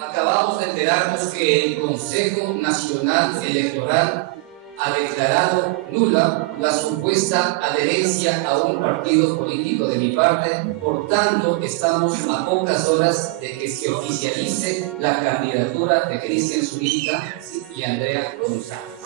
acabamos de enterarnos que el Consejo Nacional Electoral ha declarado nula la supuesta adherencia a un partido político de mi parte. Por tanto, estamos a pocas horas de que se oficialice la candidatura de Cristian Zurita y Andrea González.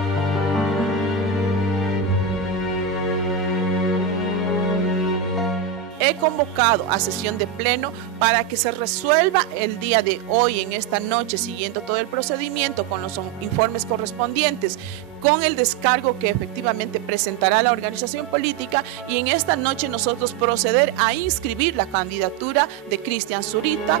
He convocado a sesión de pleno para que se resuelva el día de hoy, en esta noche, siguiendo todo el procedimiento con los informes correspondientes, con el descargo que efectivamente presentará la organización política y en esta noche nosotros proceder a inscribir la candidatura de Cristian Zurita.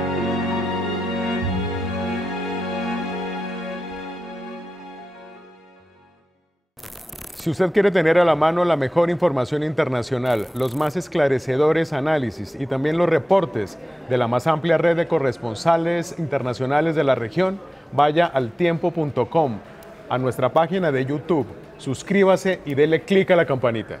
Si usted quiere tener a la mano la mejor información internacional, los más esclarecedores análisis y también los reportes de la más amplia red de corresponsales internacionales de la región, vaya al tiempo.com, a nuestra página de YouTube, suscríbase y dele clic a la campanita.